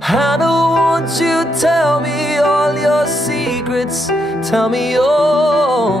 Hannah, won't you tell me all your secrets? Tell me all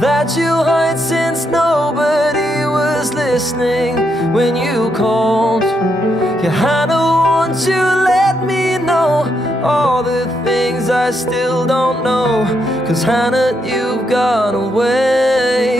that you hide since nobody was listening when you called. Yeah, Hannah, won't you let me know all the things I still don't know? Cause Hannah, you've gone away.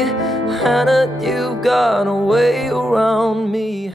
Hannah, you've gone away around me.